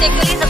technically the